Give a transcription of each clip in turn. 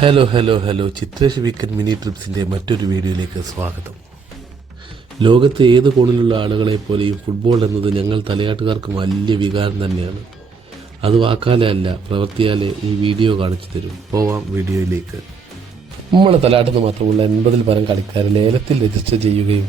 Hello hello hello Chitresh weekend mini ട്രിപ്സിന്റെ മറ്റൊരു വീഡിയോയിലേക്ക് സ്വാഗതം. ലോകത്തെ ഏത് കോണിലുള്ള ആളുകളെ പോലെയും ഫുട്ബോൾ എന്നത് ഞങ്ങൾ തലയാട്ടുകാർക്ക് വലിയ വികാരം തന്നെയാണ്. അത് വാക്കാലേ അല്ല പ്രവർത്തിയാലേ ഈ വീഡിയോ കാണിച്ചു തരും. പോവാം വീഡിയോയിലേക്ക്. നമ്മളെ തലാട്ടെന്ന് മാത്രമുള്ള എൺപതിൽ പരം കളിക്കാരെ ലേലത്തിൽ രജിസ്റ്റർ ചെയ്യുകയും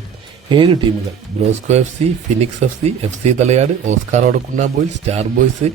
ഏഴ് ടീമുകൾ Brosco F C Phoenix F C F C Thalayad Oscar Odakkunna boys star boys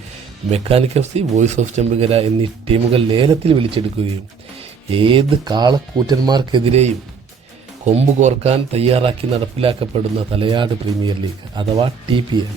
mechanic F C voice of Chembukara എന്നീ ടീമുകൾ ലേലത്തിൽ വിളിച്ചെടുക്കുകയും ഏത് കാളക്കൂറ്റന്മാർക്കെതിരെയും കൊമ്പ് കോർക്കാൻ തയ്യാറാക്കി നടപ്പിലാക്കപ്പെടുന്ന തലയാട് പ്രീമിയർ ലീഗ് അഥവാ ടി പി എൽ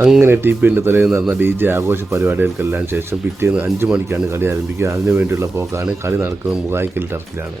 അങ്ങനെ ടി പി എല്ലിന്റെ തലയിൽ നടന്ന ഡി ജെ ആഘോഷ പരിപാടികൾക്കെല്ലാം ശേഷം പിറ്റേന്ന് അഞ്ചു മണിക്കാണ് കളി ആരംഭിക്കുക. അതിനുവേണ്ടിയുള്ള പോക്കാണ് കളി നടക്കുന്നത് മുകായ്ക്കൽ ടർഫിലാണ്.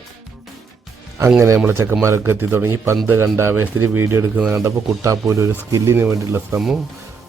അങ്ങനെ നമ്മളെ ചെക്കന്മാരൊക്കെ എത്തി തുടങ്ങി. പന്ത് കണ്ട ആവേശത്തിൽ വീഡിയോ എടുക്കുന്ന കണ്ടപ്പോൾ കുട്ടാപ്പൂവിന്റെ ഒരു സ്കില്ലിന് വേണ്ടിയുള്ള ശ്രമം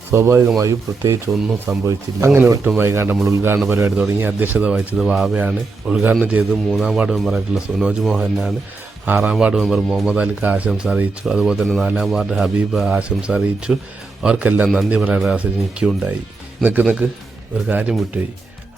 സ്വാഭാവികമായും പ്രത്യേകിച്ച് ഒന്നും സംഭവിച്ചില്ല. അങ്ങനെ ഒട്ടും വൈകാണ്ട് നമ്മൾ ഉദ്ഘാടന പരിപാടി തുടങ്ങി. അധ്യക്ഷത വഹിച്ചത് വാവയാണ്. ഉദ്ഘാടനം ചെയ്തത് മൂന്നാം വാർഡ് മെമ്പറായിട്ടുള്ള സുനോജ് മോഹനാണ്. ആറാം വാർഡ് മെമ്പർ മുഹമ്മദ് അലിക്ക് ആശംസ അറിയിച്ചു. അതുപോലെ തന്നെ നാലാം വാർഡ് ഹബീബ് ആശംസ അറിയിച്ചു. അവർക്കെല്ലാം നന്ദി പറയാൻ അവസരം എനിക്കുണ്ടായി. നിൽക്ക് നിൽക്ക് ഒരു കാര്യം വിട്ടുപോയി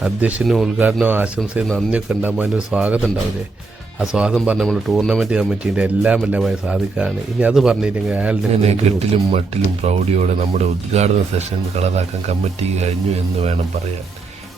അധ്യക്ഷനും ഉദ്ഘാടനവും ആശംസയും നന്ദിയൊക്കെ ഉണ്ടാകുമ്പോൾ അതിന്റെ ഒരു സ്വാഗതം ഉണ്ടാവില്ലേ? ആ സ്വാഗതം പറഞ്ഞ നമ്മൾ ടൂർണമെന്റ് കമ്മിറ്റീന്റെ എല്ലാം എല്ലാമായി സാധിക്കുകയാണ് ഇനി അത് പറഞ്ഞില്ലെങ്കിൽ അയാളുടെ കെട്ടിലും മട്ടിലും പ്രൗഢിയോടെ നമ്മുടെ ഉദ്ഘാടന സെഷൻ കളറാക്കാൻ കമ്മിറ്റിക്ക് കഴിഞ്ഞു എന്ന് വേണം പറയാൻ.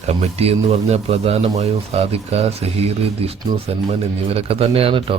കമ്മിറ്റി എന്ന് പറഞ്ഞാൽ പ്രധാനമായും സാധിക്ക ഷഹീർ ജിഷ്ണു സൽമാൻ എന്നിവരൊക്കെ തന്നെയാണ് കേട്ടോ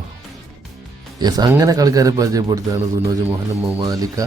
യെസ് അങ്ങനെ കളിക്കാരെ പരിചയപ്പെടുത്തുകയാണ് സുനോജ് മോഹൻ മുഹമ്മദ് അലിക്ക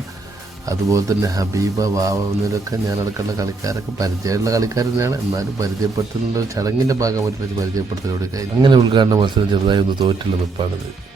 അതുപോലെ തന്നെ ഹബീബ വാവ എന്നിവരൊക്കെ ഞാനടക്കമുള്ള കളിക്കാരൊക്കെ പരിചയമുള്ള കളിക്കാർ തന്നെയാണ്. എന്നാലും പരിചയപ്പെടുത്തുന്ന ചടങ്ങിന്റെ ഭാഗമായിട്ട് പരിചയപ്പെടുത്തലോടെ കഴിഞ്ഞു. അങ്ങനെ ഉദ്ഘാടന മത്സരം ചെറുതായി ഒന്ന് തോറ്റുള്ള നിപ്പാണിത്.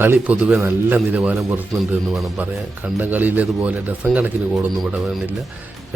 കളി പൊതുവെ നല്ല നിലവാരം പുറത്തുന്നുണ്ട് എന്ന് വേണം പറയാൻ. കണ്ടം കളിയിലേതുപോലെ ഡസൻ കണക്കിന് കോടൊന്നും ഇവിടെ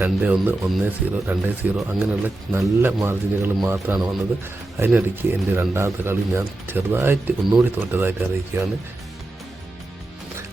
രണ്ട് ഒന്ന് ഒന്ന് സീറോ രണ്ട് സീറോ അങ്ങനെയുള്ള നല്ല മാർജിനുകൾ മാത്രമാണ് വന്നത്. അതിനിടയ്ക്ക് എന്റെ രണ്ടാമത്തെ കളി ഞാൻ ചെറുതായിട്ട് ഒന്നുകൂടി തോറ്റതായിട്ട് അറിയിക്കുകയാണ്.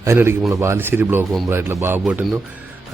അതിനിടയ്ക്ക് നമ്മളെ ബാലുശ്ശേരി ബ്ലോക്ക് മെമ്പറായിട്ടുള്ള ബാബുവേട്ടനും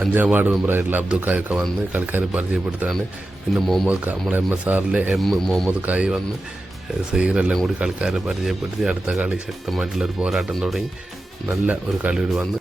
അഞ്ചാം വാർഡ് മെമ്പറായിട്ടുള്ള അബ്ദുൽ കായൊക്കെ വന്ന് കളിക്കാരെ പരിചയപ്പെടുത്താണ് പിന്നെ മുഹമ്മദ് നമ്മുടെ എം എസ് ആറിലെ എം മുഹമ്മദ് കായി വന്ന് സഹീറെല്ലാം കൂടി കളിക്കാരെ പരിചയപ്പെടുത്തി അടുത്ത കളി ശക്തമായിട്ടുള്ള ഒരു പോരാട്ടം തുടങ്ങി. നല്ല ഒരു കളിയോട് വന്ന്.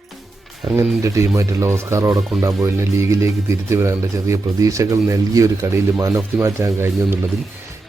അങ്ങനെ എന്റെ ടീമായിട്ടുള്ള ഓസ്കാറോടെ കൊണ്ടാകുമ്പോൾ ലീഗിലേക്ക് തിരിച്ചു വരാനുള്ള ചെറിയ പ്രതീക്ഷകൾ നൽകിയ ഒരു കളിയിൽ മാൻ ഓഫ് ദി മാച്ച് ആകാൻ കഴിഞ്ഞു എന്നുള്ളതിൽ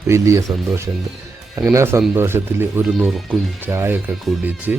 വലിയ സന്തോഷമുണ്ട്. അങ്ങനെ ആ സന്തോഷത്തിൽ ഒരു നുറുക്കും ചായയൊക്കെ കുടിച്ച്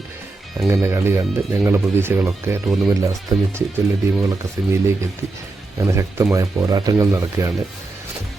അങ്ങനെ കളി കണ്ട് ഞങ്ങളുടെ പ്രതീക്ഷകളൊക്കെ ടൂർണമെന്റിൽ അസ്തമിച്ച് ചില ടീമുകളൊക്കെ സെമിയിലേക്ക് എത്തി. അങ്ങനെ ശക്തമായ പോരാട്ടങ്ങൾ നടക്കുകയാണ്.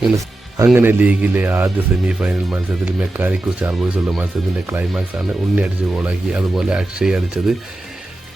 അങ്ങനെ അങ്ങനെ ലീഗിലെ ആദ്യ സെമി ഫൈനൽ മത്സരത്തിൽ മെക്കാനിക്കു സ്റ്റാർ ബോയ്സ് ഉള്ള മത്സരത്തിന്റെ ക്ലൈമാക്സ് ആണ് ഉണ്ണി അടിച്ച് ഗോളാക്കി അതുപോലെ അക്ഷയ് അടിച്ചത്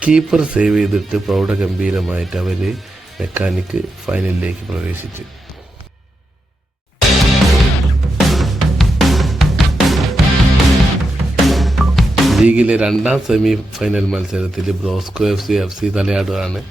കീപ്പർ സേവ് ചെയ്തിട്ട് പ്രൗഢഗംഭീരമായിട്ട് അവർ മെക്കാനിക്ക് ഫൈനലിലേക്ക് പ്രവേശിച്ചു. ലീഗിലെ രണ്ടാം സെമി ഫൈനൽ മത്സരത്തിൽ Brosco F C F C തലയാടുകയാണ്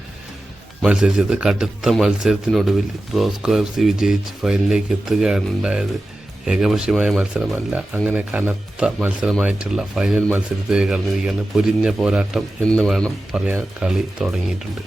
മത്സരിച്ചത്. കടുത്ത മത്സരത്തിനൊടുവിൽ ബ്രോസ്കോ എഫ് സി വിജയിച്ച് ഫൈനലിലേക്ക് എത്തുകയാണ് ഉണ്ടായത്. ഏകപക്ഷീയമായ മത്സരമല്ല. അങ്ങനെ കനത്ത മത്സരമായിട്ടുള്ള ഫൈനൽ മത്സരത്തിലേക്ക് കടന്നിരിക്കുകയാണ് പൊരിഞ്ഞ പോരാട്ടം എന്ന് വേണം പറയാൻ കളി തുടങ്ങിയിട്ടുണ്ട്.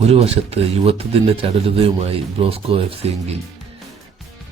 ഒരു വശത്ത് യുവത്വത്തിന്റെ ചടുലതയുമായി ബ്രോസ്കോ എഫ് സി എങ്കിൽ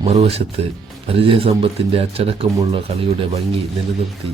മറുവശത്ത് പരിചയസമ്പത്തിന്റെ അച്ചടക്കമുള്ള കളിയുടെ ഭംഗി നിലനിർത്തി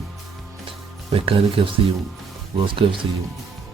മെക്കാനിക് എഫ് സിയും ബ്രോസ്കോ എഫ് സിയും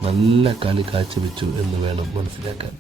നല്ല കളി കാഴ്ചവെച്ചു എന്ന് വേണം മനസ്സിലാക്കാൻ.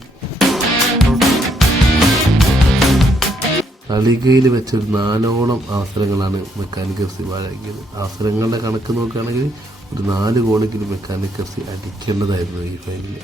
കളികയിൽ വെച്ചൊരു നാലോളം അവസരങ്ങളാണ് മെക്കാനിക് എഫ് സി വഴങ്ങിയത് അവസരങ്ങളുടെ കണക്ക് നോക്കുകയാണെങ്കിൽ ഒരു നാല് ഗോളെങ്കിലും മെക്കാനിക് എഫ് സി അടിക്കേണ്ടതായിരുന്നു ഈ ഫൈനലിൽ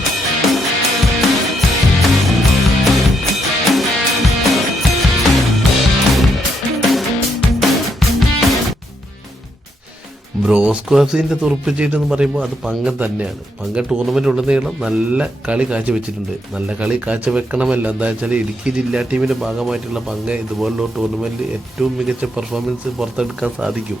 ബ്രോസ്കോ എഫ് സിന്റെ തുറപ്പിച്ചിട്ട് എന്ന് പറയുമ്പോൾ അത് പങ്കൻ തന്നെയാണ്. പങ്കൻ ടൂർണമെന്റ് ഉടനീളം നല്ല കളി കാഴ്ചവെച്ചിട്ടുണ്ട്. നല്ല കളി കാഴ്ചവെക്കണമല്ല എന്താ വെച്ചാൽ ഇടുക്കി ജില്ലാ ടീമിന്റെ ഭാഗമായിട്ടുള്ള പങ്ക് ഇതുപോലുള്ള ടൂർണമെന്റിൽ ഏറ്റവും മികച്ച പെർഫോമൻസ് പുറത്തെടുക്കാൻ സാധിക്കും.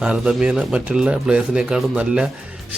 താരതമ്യേന മറ്റുള്ള പ്ലേയേഴ്സിനേക്കാളും നല്ല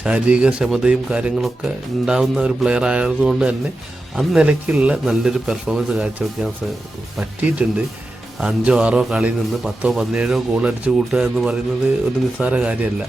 ശാരീരിക ക്ഷമതയും കാര്യങ്ങളൊക്കെ ഉണ്ടാവുന്ന ഒരു പ്ലെയർ ആയതുകൊണ്ട് തന്നെ ആ നിലയ്ക്കുള്ള നല്ലൊരു പെർഫോമൻസ് കാഴ്ചവെക്കാൻ പറ്റിയിട്ടുണ്ട്. അഞ്ചോ ആറോ കളി നിന്ന് പത്തോ പതിനേഴോ ഗോൾ അടിച്ചു കൂട്ടുക എന്ന് പറയുന്നത് ഒരു നിസ്സാര കാര്യമല്ല.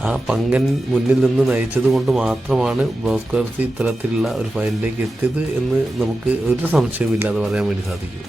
ആ പങ്കൻ മുന്നിൽ നിന്ന് നയിച്ചത് കൊണ്ട് മാത്രമാണ് ബ്രോസ്കോ ഇത്തരത്തിലുള്ള ഒരു ഫൈനലിലേക്ക് എത്തിയത് എന്ന് നമുക്ക് ഒരു സംശയമില്ലാതെ പറയാൻ വേണ്ടി സാധിക്കും.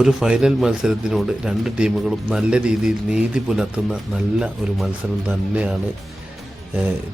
ഒരു ഫൈനൽ മത്സരത്തിനോട് രണ്ട് ടീമുകളും നല്ല രീതിയിൽ നീതി പുലർത്തുന്ന നല്ല ഒരു മത്സരം തന്നെയാണ്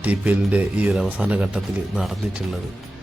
ടി പി എല്ലിന്റെ ഈ ഒരു അവസാന ഘട്ടത്തിൽ നടന്നിട്ടുള്ളത്.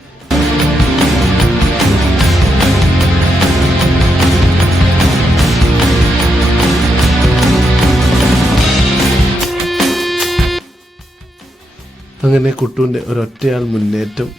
അങ്ങനെ കുട്ടുവിന്റെ ഒരൊറ്റയാൾ മുന്നേറ്റം.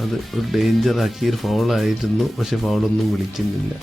അത് ഒരു ഡേഞ്ചറാക്കി ഒരു ഫൗളായിരുന്നു. പക്ഷെ ഫൗളൊന്നും വിളിക്കുന്നില്ല.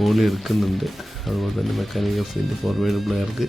ഗോളി എടുക്കുന്നുണ്ട്. അതുപോലെ തന്നെ മെക്കാനിക്കൽസിന്റെ ഫോർവേഡ് പ്ലെയർക്ക്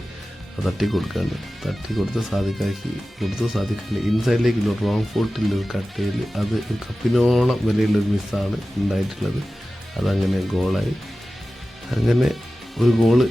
തട്ടി കൊടുക്കാണ് തട്ടി കൊടുത്ത് സാധിക്കാക്കി കൊടുത്ത് സാധിക്കില്ല ഇൻസൈഡിലേക്ക് റോങ് ഫോട്ടിൽ ഒരു കട്ടയിൽ അത് ഒരു കപ്പിനോളം വിലയുള്ളൊരു മിസ്സാണ് ഉണ്ടായിട്ടുള്ളത്. അതങ്ങനെ ഗോളായി. അങ്ങനെ ഒരു ഗോൾ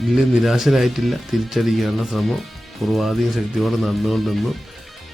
വലിയ നിരാശരായിട്ടില്ല. തിരിച്ചടിക്കാനുള്ള ശ്രമം പൂർവാധികം ശക്തിയോടെ നടന്നുകൊണ്ടിരുന്നു.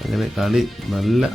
അങ്ങനെ കളി നല്ല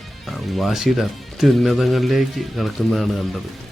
വാശിയുടെ അത്യുന്നതങ്ങളിലേക്ക് കിടക്കുന്നതാണ് കണ്ടത്.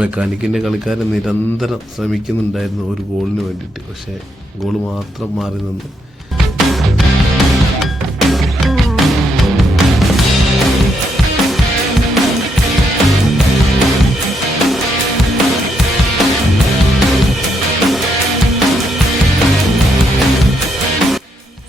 മെക്കാനിക്കിന്റെ കളിക്കാരൻ നിരന്തരം ശ്രമിക്കുന്നുണ്ടായിരുന്നു ഒരു ഗോളിന് വേണ്ടിയിട്ട്. പക്ഷേ ഗോൾ മാത്രം മാറി നിന്ന്.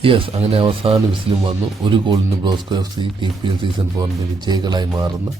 യെസ് അങ്ങനെ അവസാന വിസിലും വന്നു. ഒരു ഗോളിന് Brosco F C T P L season ഫോറിന്റെ വിജയികളായി മാറുന്ന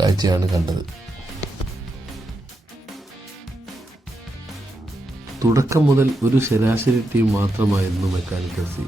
കാഴ്ചയാണ് കണ്ടത്. തുടക്കം മുതൽ ഒരു ശരാശരി ടീം മാത്രമായിരുന്നു മെക്കാനിക്കൽ സി.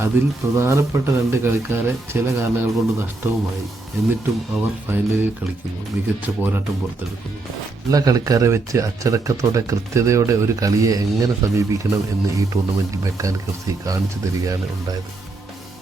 അതിൽ പ്രധാനപ്പെട്ട രണ്ട് കളിക്കാരെ ചില കാരണങ്ങൾ കൊണ്ട് നഷ്ടവുമായി. എന്നിട്ടും അവർ ഫൈനലിൽ കളിക്കുന്നു. മികച്ച പോരാട്ടം പുറത്തെടുക്കുന്നു. എല്ലാ കളിക്കാരെ വെച്ച് അച്ചടക്കത്തോടെ കൃത്യതയോടെ ഒരു കളിയെ എങ്ങനെ സമീപിക്കണം എന്ന് ഈ ടൂർണമെന്റിൽ മെക്കാനിക്കൽ സി കാണിച്ചു തരികയാണ് ഉണ്ടായത്.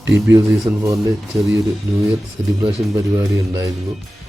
ടി പി ഒ സീസൺ പോലെ ചെറിയൊരു ന്യൂ ഇയർ സെലിബ്രേഷൻ പരിപാടി ഉണ്ടായിരുന്നു.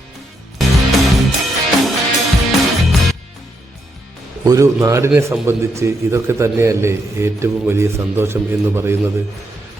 ഒരു നാടിനെ സംബന്ധിച്ച് ഇതൊക്കെ തന്നെയല്ലേ ഏറ്റവും വലിയ സന്തോഷം എന്ന് പറയുന്നത്?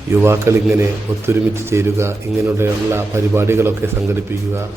യുവാക്കൾ ഇങ്ങനെ ഒത്തൊരുമിച്ച് ചേരുക ഇങ്ങനെയുള്ള പരിപാടികളൊക്കെ സംഘടിപ്പിക്കുക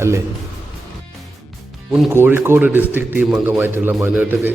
അല്ലേ? മുൻ കോഴിക്കോട് ഡിസ്ട്രിക്ട് ടീം അംഗമായിട്ടുള്ള മനോട്ടന്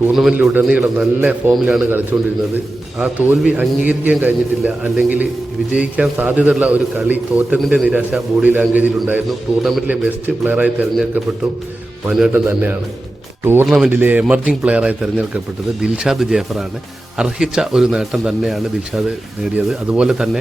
ടൂർണമെന്റിലുടനീളം നല്ല ഫോമിലാണ് കളിച്ചുകൊണ്ടിരുന്നത്. ആ തോൽവി അംഗീകരിക്കാൻ കഴിഞ്ഞിട്ടില്ല. അല്ലെങ്കിൽ വിജയിക്കാൻ സാധ്യതയുള്ള ഒരു കളി തോറ്റതിന്റെ നിരാശ ബോഡി ലാംഗ്വേജിലുണ്ടായിരുന്നു. ടൂർണമെന്റിലെ ബെസ്റ്റ് പ്ലെയറായി തിരഞ്ഞെടുക്കപ്പെട്ടു മനോട്ടൻ തന്നെയാണ്. ടൂർണമെന്റിലെ എമർജിംഗ് പ്ലെയറായി തിരഞ്ഞെടുക്കപ്പെട്ടത് ദിൽഷാദ് ജേഫറാണ് അർഹിച്ച ഒരു നേട്ടം തന്നെയാണ് ദിൽഷാദ് നേടിയത്. അതുപോലെ തന്നെ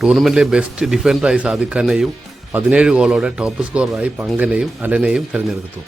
ടൂർണമെന്റിലെ ബെസ്റ്റ് ഡിഫൻഡറായി സാദിഖാനെയും പതിനേഴ് ഗോളോടെ ടോപ്പ് സ്കോററായി പങ്കനെയും അലനെയും തിരഞ്ഞെടുത്തു.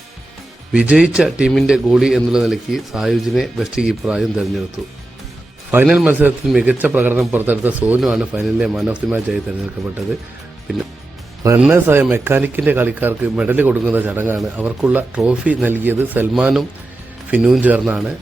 വിജയിച്ച ടീമിന്റെ ഗോളി എന്നുള്ള നിലയ്ക്ക് സായുജിനെ ബെസ്റ്റ് കീപ്പറായും തിരഞ്ഞെടുത്തു. ഫൈനൽ മത്സരത്തിൽ മികച്ച പ്രകടനം പുറത്തെടുത്ത ആണ് ഫൈനലിലെ മാൻ ഓഫ് ദി മാച്ചായി തിരഞ്ഞെടുക്കപ്പെട്ടത്. പിന്നെ റണ്ണേഴ്സായ മെക്കാനിക്കിന്റെ കളിക്കാർക്ക് മെഡൽ കൊടുക്കുന്ന ചടങ്ങാണ്. അവർക്കുള്ള ട്രോഫി നൽകിയത് സൽമാനും ഫിനുവും ചേർന്നാണ്.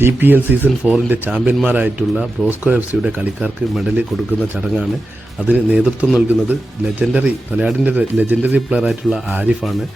ടി പി എൽ സീസൺ ഫോറിന്റെ ചാമ്പ്യന്മാരായിട്ടുള്ള ബ്രോസ്കോ എഫ് സിയുടെ കളിക്കാർക്ക് മെഡൽ കൊടുക്കുന്ന ചടങ്ങാണ്. അതിന് നേതൃത്വം നൽകുന്നത് ലെജൻഡറി മലയാടിന്റെ ലെജൻഡറി പ്ലെയർ ആയിട്ടുള്ള ആരിഫാണ്.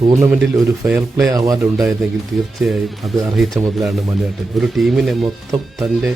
ടൂർണമെന്റിൽ ഒരു ഫെയർ പ്ലേ അവാർഡ് ഉണ്ടായിരുന്നെങ്കിൽ തീർച്ചയായും അത് അർഹിച്ച മുതലാണ് മലയാട്ടൻ ഒരു ടീമിനെ മൊത്തം തന്റെ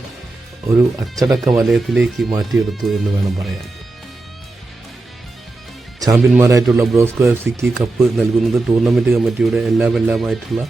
ഒരു അച്ചടക്ക വലയത്തിലേക്ക് മാറ്റിയെടുത്തു എന്ന് വേണം പറയാൻ. ചാമ്പ്യന്മാരായിട്ടുള്ള ബ്രോസ്കോ എഫ് സിക്ക് കപ്പ് നൽകുന്നത് ടൂർണമെന്റ് കമ്മിറ്റിയുടെ എല്ലാം എല്ലാമായിട്ടുള്ള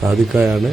സാധിക്കായാണ്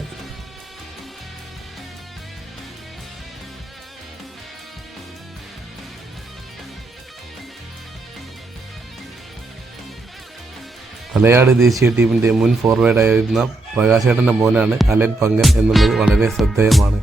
മലയാളി ദേശീയ ടീമിന്റെ മുൻ ഫോർവേഡായിരുന്ന പ്രകാശേട്ടന്റെ മോനാണ് അലൻ പങ്കൻ എന്നുള്ളത് വളരെ ശ്രദ്ധേയമാണ്.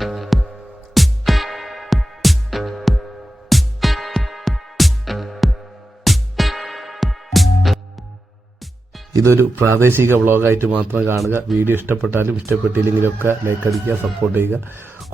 ഇതൊരു പ്രാദേശിക വ്ളോഗായിട്ട് മാത്രം കാണുക. വീഡിയോ ഇഷ്ടപ്പെട്ടാലും ഇഷ്ടപ്പെട്ടില്ലെങ്കിലൊക്കെ ലൈക്ക് അടിക്കുക സപ്പോർട്ട് ചെയ്യുക.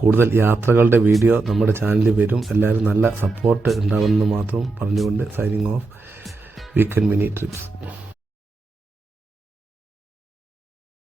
കൂടുതൽ യാത്രകളുടെ വീഡിയോ നമ്മുടെ ചാനലിൽ വരും. എല്ലാവരും നല്ല സപ്പോർട്ട് ഉണ്ടാവുമെന്ന് മാത്രം പറഞ്ഞുകൊണ്ട് signing off weekend mini trips